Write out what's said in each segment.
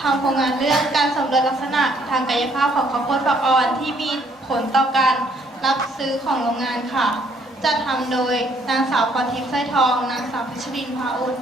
ทำโครงงานเรื่องการสำรวจลักษณะทางกายภาพของข้าวโพดฝักอ่อนที่มีผลต่อการรับซื้อของโรงงานค่ะ จะทำโดยนางสาวพรทิพย์สร้อยทอง นางสาวพัชรินพาอุด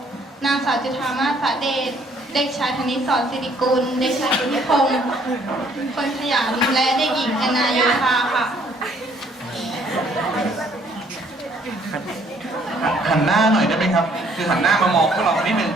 นางสาวจุธามาศสาเดช เด็กชายธนิศรสิริกุล เด็กชายสุธิพงศ์คนขยันและเด็กหญิงแอนนาโยธาค่ะหันหน้าหน่อยได้ไหมครับ คือหันหน้ามามองพวกเรานิดนึง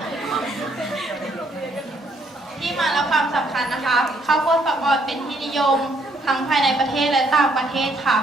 มาและความสำคัญนะคะข้าวโพดฝักอ่อนเป็นที่นิยมทั้งภายในประเทศและต่างประเทศค่ะ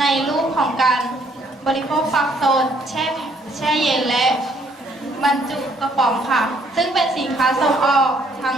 ในรูปของการบริโภคฟักโซนแช่แช่เย็นและบรรจุกระป๋องค่ะ ซึ่งเป็นสินค้าส่งออกทั้ง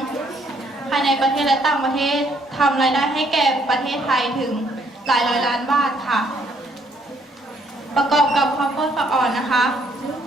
ภายในประเทศและต่างประเทศทำรายได้ให้แก่ประเทศไทยถึงหลายร้อยล้านบาทค่ะ ประกอบกับข้าวโพดฝักอ่อนนะคะ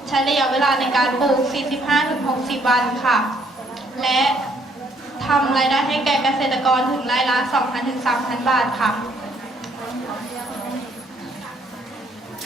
ใช้ระยะเวลาในการปลูก 45-60 วันค่ะ และ ทำรายได้ให้แก่เกษตรกรถึงรายละ 2,000ถึง3,000 บาทค่ะ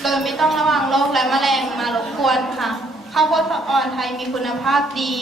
โดยไม่ต้องระวังโรคและแมลงมารบกวนค่ะข้าวโพดฝักอ่อนไทยมีคุณภาพดี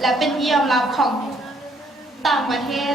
และเป็นที่ยอมรับของต่างประเทศ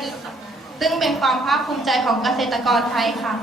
ซึ่งเป็นความภาคภูมิใจของเกษตรกรไทยค่ะ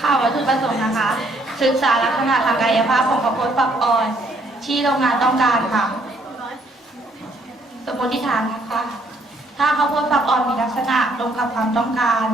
ข่าววัตถุประสงค์นะคะ ศึกษาลักษณะทางกายภาพของข้าวโพดฝักอ่อน ที่โรงงานต้องการค่ะ สมมติฐานนะคะ ถ้าข้าวโพดฝักอ่อนมีลักษณะตรงกับความต้องการ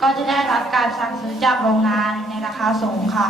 ก็จะได้รับการสั่งซื้อจากโรงงานในราคาสูงค่ะ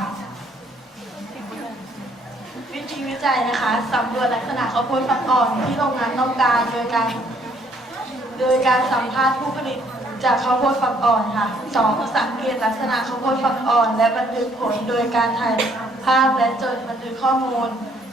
วิธีวิจัยนะคะสำรวจลักษณะข้าวโพดฝักอ่อนที่โรงงานต้องการโดยการโดยการสัมภาษณ์ผู้ผลิตจากข้าวโพดฝักอ่อนค่ะสองสังเกตลักษณะข้าวโพดฝักอ่อน และบันทึกผลโดยการถ่ายภาพและจดบันทึกข้อมูล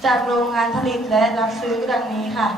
จากโรงงานผลิตและรับซื้อดังนี้ค่ะ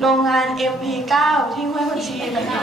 โรงงาน MP9 ที่ห้วยบัญชีนะคะ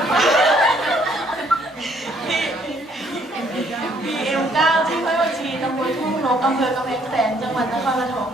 PM9 ที่ห้วยบัญชีตำบลทุ่งนกอำเภอกำแพงแสนจังหวัดนครปฐม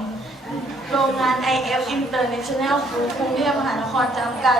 โรงงาน IF International Food กรุงเทพมหานครจำกัด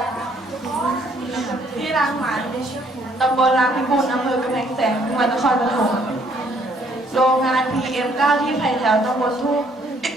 ที่รางหมันตำบลรางพิบูลอำเภอกำแพงแสนจังหวัดนครปฐมโรงงาน PM9 ที่ไผ่แถวตำบลทุ่ง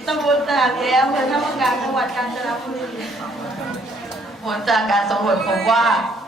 ตำบลตลาดแย้มอำเภอท่ามกาจังหวัดกาญจนบุรี ผลจากการสำรวจพบว่า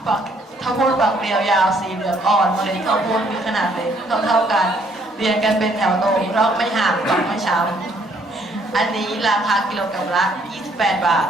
ฝักข้าวโพดฝักเรียวยาวสีเหลืองอ่อนเมล็ดข้าวโพดมีขนาดเล็กเท่าๆกัน เรียงกันเป็นแถวตรงเพราะไม่ห่างฝักไม่ช้ำอันนี้ราคากิโลกรัมละ 28 บาท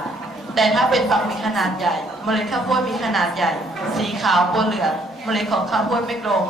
แต่ถ้าเป็นฝักมีขนาดใหญ่ เมล็ดข้าวโพดมีขนาดใหญ่ สีขาวปนเหลืองเมล็ดของข้าวโพดไม่ตรง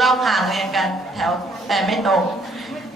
รอบห่างเรียงกันแถวแต่ไม่ตรง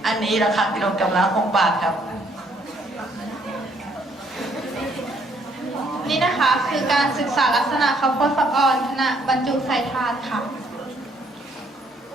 อันนี้ราคากิโลกรัมละ 6 บาทครับ นี่นะคะคือการศึกษาลักษณะข้าวโพดฝักอ่อนขณะบรรจุใส่ถาดค่ะ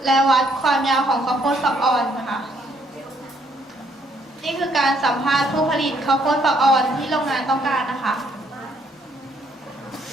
และวัดความยาวของข้าวโพดฝักอ่อนค่ะ นี่คือการสัมภาษณ์ผู้ผลิตข้าวโพดฝักอ่อนที่โรงงานต้องการนะคะ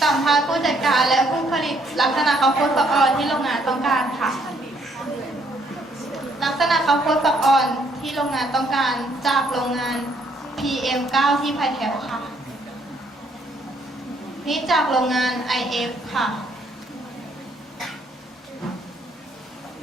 สัมภาษณ์ผู้จัดการและผู้ผลิตลักษณะข้าวโพดฝักอ่อนที่โรงงานต้องการค่ะ ลักษณะข้าวโพดฝักอ่อนที่โรงงานต้องการจากโรงงาน PM9 ที่ไผ่แถวค่ะ นี่จากโรงงาน IF ค่ะ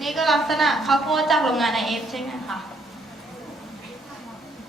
นี่ก็ลักษณะข้าวโพดจากโรงงาน IF ใช่ไหมคะ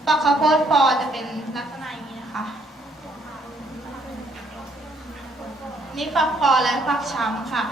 ฝักข้าวโพดฟอจะเป็นลักษณะอย่างนี้นะคะ นี่ฝักฟอและฝักช้ำค่ะ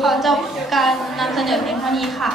ขอจบการนำเสนอเพียงเท่านี้ค่ะ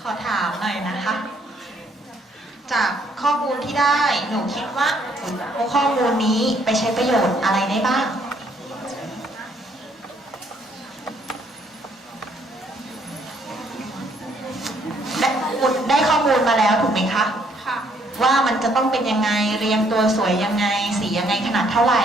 ขอถามหน่อยนะคะ จากข้อมูลที่ได้ หนูคิดว่าข้อมูลนี้ไปใช้ประโยชน์อะไรได้บ้าง ได้ได้ข้อมูลมาแล้วถูกไหมคะค่ะว่ามันจะต้องเป็นยังไงเรียงตัวสวยยังไง สียังไงขนาดเท่าไหร่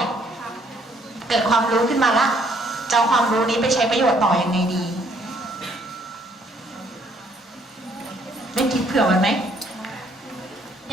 เกิดความรู้ขึ้นมาละจะเอาความรู้นี้ไปใช้ประโยชน์ต่อยังไงดี ไม่คิดเผื่อไว้ไหม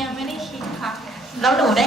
ยังไม่ได้คิดค่ะ แล้วหนูได้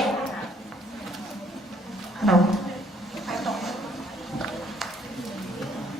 หนู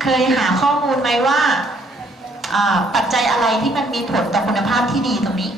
เคยหาข้อมูลไหมว่าอ่าปัจจัยอะไรที่มันมีผลต่อคุณภาพที่ดีตรงนี้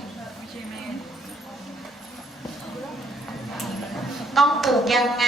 ต้องปลูกยังไง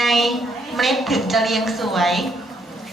เมล็ดถึงจะเรียงสวย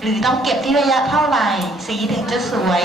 หรือต้องเก็บที่ระยะเท่าไหร่ สีถึงจะสวย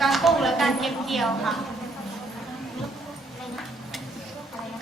การปลูกและการเก็บเกี่ยวค่ะ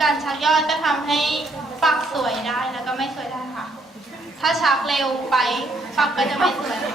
การชักยอดก็ทำให้ปักสวยได้แล้วก็ไม่สวยได้ค่ะ ถ้าชักเร็วไปปักก็จะไม่สวยเร็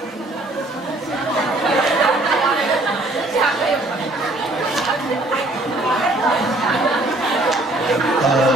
ออ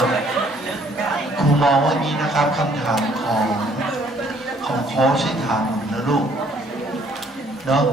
คมองว่านี้นะครับคำถามของของโค้ชิถามหนูนะลูกเนาะ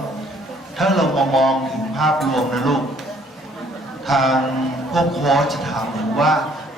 เรามามองถึงภาพรวมนะลูก ทางพวกโค้ชจะถามหนูว่า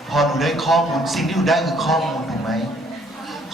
พอหนูได้ข้อมูลสิ่งที่หนูได้คือข้อมูลถูกไหม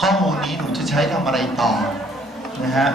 ข้อมูลนี้หนูจะใช้ทำอะไรต่อนะฮะ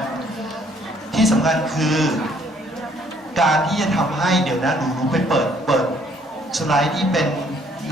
ที่สำคัญคือ การที่จะทำให้เดี๋ยวนะหนูหนูไปเปิดเปิดสไลด์ที่เป็น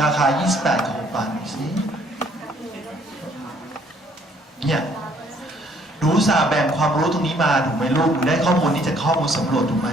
ราคา 28 ของปันสิเนี่ยหนู อุตสาห์แบ่งความรู้ตรงนี้มาถูกไหมลูกหนูได้ข้อมูลนี้จากข้อมูลสำรวจถูกไหม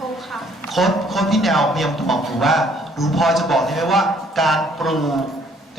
ถูกค่ะ โค้ดโค้ดพี่แนวพยายามจะบอกหนูว่าหนูพอจะบอกได้ไหมว่า การปลูก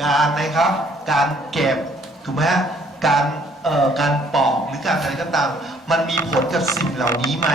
การนะครับ การเก็บถูกไหมฮะการเอ่อการปอกหรือการอะไรก็ตาม มันมีผลกับสิ่งเหล่านี้ไหม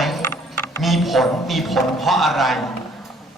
มีผลมีผลเพราะอะไร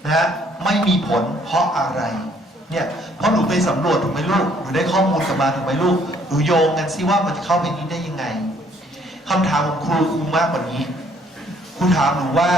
นะฮะไม่มีผลเพราะอะไรเนี่ยเพราะหนูไปสำรวจถูกไหมลูกหนูได้ข้อมูลกลับมาถูกไหมลูกหนูโยงกันซิว่ามันจะเข้าไปนี้ได้ยังไง คำถามของครูครูมากกว่านี้ ครูถามหนูว่า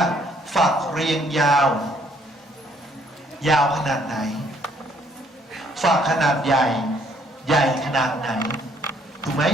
ฝักเรียงยาว ยาวขนาดไหน ฝักขนาดใหญ่ ใหญ่ขนาดไหน ถูกไหม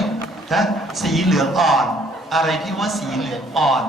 นะสีเหลืองอ่อน อะไรที่ว่าสีเหลืองอ่อน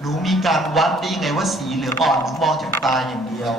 หนูมีการวัดได้ยังไงว่าสีเหลืองอ่อนหนูมองจากตาอย่างเดียว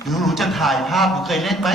หรือหนูจะถ่ายภาพหนูเคยเล่นไหม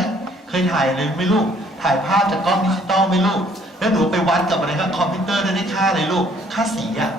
เคยถ่ายเลยไม่ลูก ถ่ายภาพจากกล้องดิจิตอลไหม่ลูก แล้วหนูไปวัดกับอะไรครับคอมพิวเตอร์ได้ค่าอะไรลูก ค่าสีอะ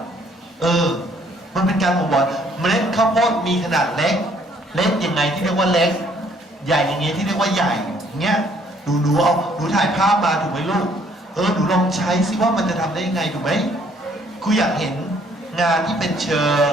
เออ มันเป็นการบ่งบอกเมล็ดข้าวโพดมีขนาดเล็ก เล็กยังไงที่เรียกว่าเล็ก ใหญ่ย่างเงี้ยที่เรียกว่าใหญ่เงี้ยหนูหนูเอาหนูถ่ายภาพมาถูกไหมลูก เออหนูลองใช้ซิว่ามันจะทำได้ยังไงถูกไหมครูอยากเห็นงานที่เป็นเชิง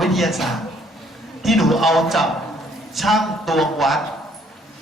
วิทยาศาสตร์ ที่หนูเอาจับช่างตวงวัด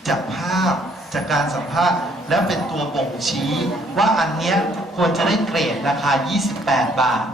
จากภาพ จากการสัมภาษณ์ แล้วเป็นตัวบ่งชี้ ว่าอันเนี้ยควรจะได้เกรดราคา 28 บาท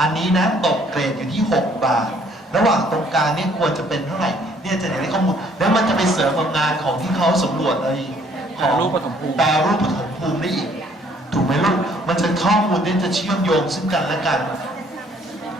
อันนี้นะตกเกรดอยู่ที่ 6 บาท ระหว่างตรงกลางเนี่ยควรจะเป็นเท่าไหร่เนี่ยจะได้ข้อมูลแล้วมันจะไปเสริมกับงานของที่เขาสำรวจเลยของแปรรูปปฐมภูมิแปรรูปปฐมภูมิได้อีกถูกไหมลูกมันจะข้อมูลเนี่ยจะเชื่อมโยงซึ่งกันและกัน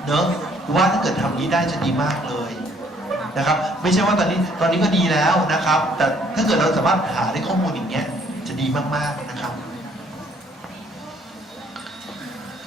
เนอะว่าถ้าเกิดทำนี้ได้จะดีมากเลย นะครับ ไม่ใช่ว่าตอนนี้ตอนนี้ก็ดีแล้วนะครับ แต่ถ้าเกิดเราสามารถหาได้ข้อมูลอย่างเงี้ยจะดีมากๆนะครับ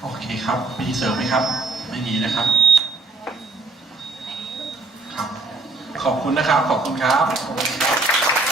โอเคครับ มีเสริมไหมครับ ไม่มีนะครับครับ ขอบคุณนะครับ ขอบคุณครับ